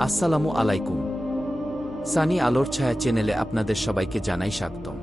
আসসালামু আলাইকুম। সানি আলোর ছায়া চ্যানেলে আপনাদের সবাইকে জানাই স্বাগতম।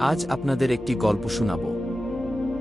আজ আপনাদের একটি গল্প শোনাব।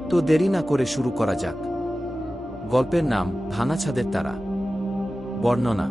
তো দেরি না করে শুরু করা যাক। গল্পের নাম ভাঙা ছাদের তারা। বর্ণনা।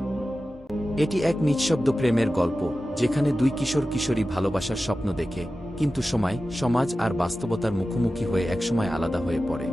এটি এক নিঃশব্দ প্রেমের গল্প, যেখানে দুই কিশোর কিশোরী ভালোবাসার স্বপ্ন দেখে, কিন্তু সময়, সমাজ আর বাস্তবতার মুখোমুখি হয়ে একসময় আলাদা হয়ে পড়ে।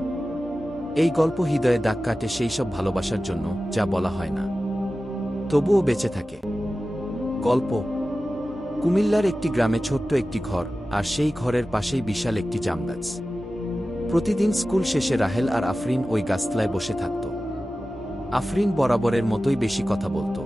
এই গল্প হৃদয়ে দাগ কাটে সেই সব ভালোবাসার জন্য, যা বলা হয় না। তবুও বেঁচে থাকে। গল্প। কুমিল্লার একটি গ্রামে ছোট্ট একটি ঘর, আর সেই ঘরের পাশেই বিশাল একটি জামগাছ। প্রতিদিন স্কুল শেষে রাহেল আর আফরিন ওই গাছতলায় বসে থাকত। আফরিন বরাবরের মতোই বেশি কথা বলত।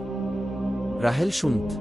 রাহেল শুনত।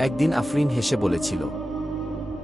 একদিন আফরিন হেসে বলেছিল,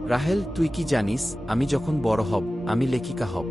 রাহেল, তুই কি জানিস, আমি যখন বড় হব, আমি লেখিকা হব।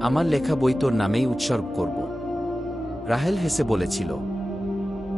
আমার লেখা বই তোর নামেই উৎসর্গ করব। রাহেল হেসে বলেছিল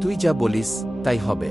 তুই যা বলিস, তাই হবে।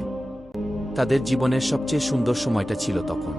তাদের জীবনের সবচেয়ে সুন্দর সময়টা ছিল তখন।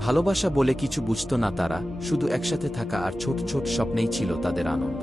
ভালোবাসা বলে কিছু বুঝত না তারা, শুধু একসাথে থাকা আর ছোট ছোট স্বপ্নেই ছিল তাদের আনন্দ।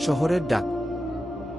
শহরের ডাক।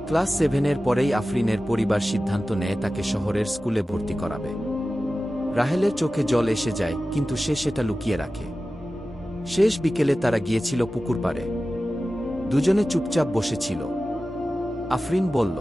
ক্লাস সেভেনের পরেই আফরিনের পরিবার সিদ্ধান্ত নেয় তাকে শহরের স্কুলে ভর্তি করাবে। রাহেলের চোখে জল এসে যায়, কিন্তু সে সেটা লুকিয়ে রাখে। শেষ বিকেলে তারা গিয়েছিল পুকুর পাড়ে। দুজনে চুপচাপ বসেছিল। আফরিন বলল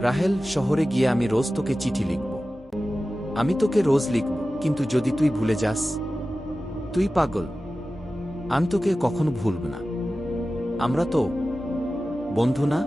রাহেল শহরে গিয়ে আমি রোজ তোকে চিঠি লিখব। আমি তোকে রোজ লিখব, কিন্তু যদি তুই ভুলে যাস? তুই পাগল। আমি তোকে কখনো ভুলব না। আমরা তো বন্ধু না?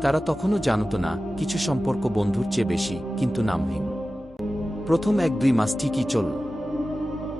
তারা তখনও জানত না, কিছু সম্পর্ক বন্ধুর চেয়ে বেশি, কিন্তু নামহীন। প্রথম এক দুই মাস ঠিকই চল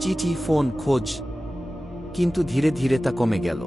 চিঠি, ফোন, খোঁজ। কিন্তু ধীরে ধীরে তা কমে গেল।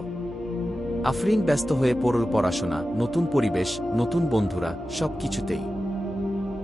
আফরিন ব্যস্ত হয়ে পড়ল পড়াশোনা, নতুন পরিবেশ, নতুন বন্ধুরা সব কিছুতেই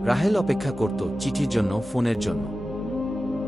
রাহেল অপেক্ষা করত চিঠির জন্য, ফোনের জন্য।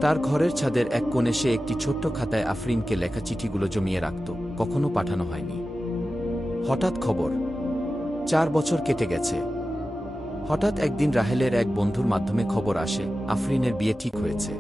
তার ঘরের ছাদের এক কোণে সে একটি ছোট্ট খাতায় আফরিনকে লেখা চিঠিগুলো জমিয়ে রাখত, কখনো পাঠানো হয়নি। হঠাৎ খবর, চার বছর কেটে গেছে। হঠাৎ একদিন রাহেলের এক বন্ধুর মাধ্যমে খবর আসে, আফরিনের বিয়ে ঠিক হয়েছে।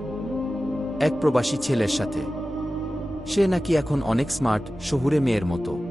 এক প্রবাসী ছেলের সাথে। সে নাকি এখন অনেক স্মার্ট, শহুরে মেয়ের মতো।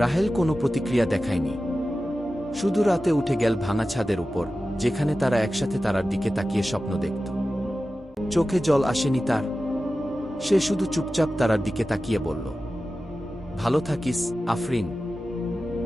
রাহেল কোনো প্রতিক্রিয়া দেখায়নি। শুধু রাতে উঠে গেল ভাঙা ছাদের উপর, যেখানে তারা একসাথে তারার দিকে তাকিয়ে স্বপ্ন দেখত। চোখে জল আসেনি তার। সে শুধু চুপচাপ তারার দিকে তাকিয়ে বলল, ভালো থাকিস, আফরিন।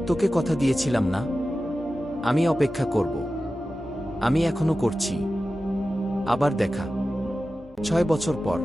তোকে কথা দিয়েছিলাম না। আমি অপেক্ষা করব। আমি এখনও করছি। আবার দেখা। ছয় বছর পর।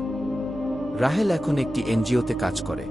রাহেল এখন একটি এনজিওতে কাজ করে।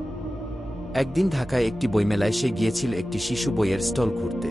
একদিন ঢাকায় একটি বইমেলায় সে গিয়েছিল একটি শিশু বইয়ের স্টল ঘুরতে।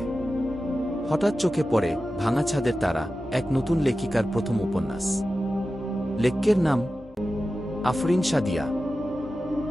হঠাৎ চোখে পড়ে ভাঙা ছাদের তারা, এক নতুন লেখিকার প্রথম উপন্যাস। লেখ্যের নাম আফরিন সাদিয়া।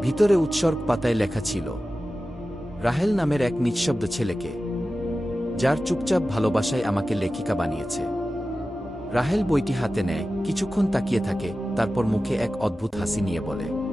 ভিতরে উৎসর্গ পাতায় লেখা ছিল, রাহেল নামের এক নিঃশব্দ ছেলেকে, যার চুপচাপ ভালোবাসায় আমাকে লেখিকা বানিয়েছে। রাহেল বইটি হাতে নেয়, কিছুক্ষণ তাকিয়ে থাকে, তারপর মুখে এক অদ্ভুত হাসি নিয়ে বলে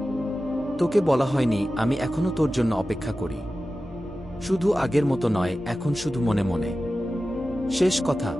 তোকে বলা হয়নি, আমি এখনও তোর জন্য অপেক্ষা করি। শুধু আগের মতো নয়, এখন শুধু মনে মনে। শেষ কথা,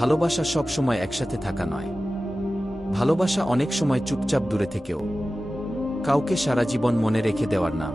ভালোবাসা সব সময় একসাথে থাকা নয়। ভালোবাসা অনেক সময় চুপচাপ দূরে থেকেও। কাউকে সারা জীবন মনে রেখে দেওয়ার নাম।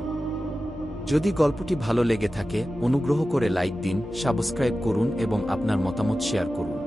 যদি গল্পটি ভালো লেগে থাকে, অনুগ্রহ করে লাইক দিন, সাবস্ক্রাইব করুন এবং আপনার মতামত শেয়ার করুন।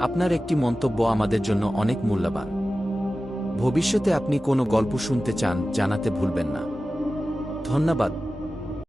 আপনার একটি মন্তব্য আমাদের জন্য অনেক মূল্যবান। ভবিষ্যতে আপনি কোনো গল্প শুনতে চান জানাতে ভুলবেন না। ধন্যবাদ।